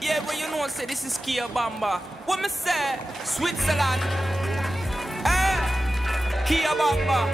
Yeah, well, you know, say this is Kia Bamba. What me say? Switzerland. Eh? Kia Bamba.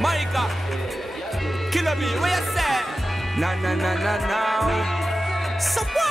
Micah. Killer me. What you say? Na na na na na. So what?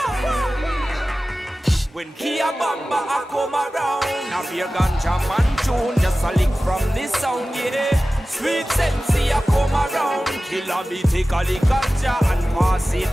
When Kia Bamba I come around, I be a ganja man tune, just a lick from this sound, yeah. Sweet sensei I come around, killer be take a lick ganja and pass it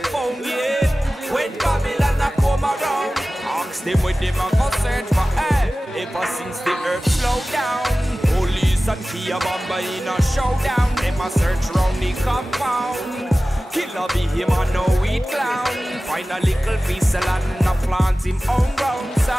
the phone, yeah. When Babylon I come around, ask them with them I go search for, eh. Ever since the earth slow down, police and Kia in a showdown, them a search round the compound. Killer be him a no weed clown. Find a little piece of land and a plant him on ground. So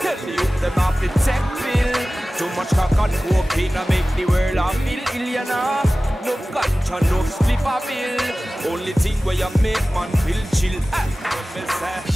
tell the youth them have to take pill. Too much cock and cocaine a make the world a feel ganja, no split a bill. Only thing where you make man feel chill. Eh,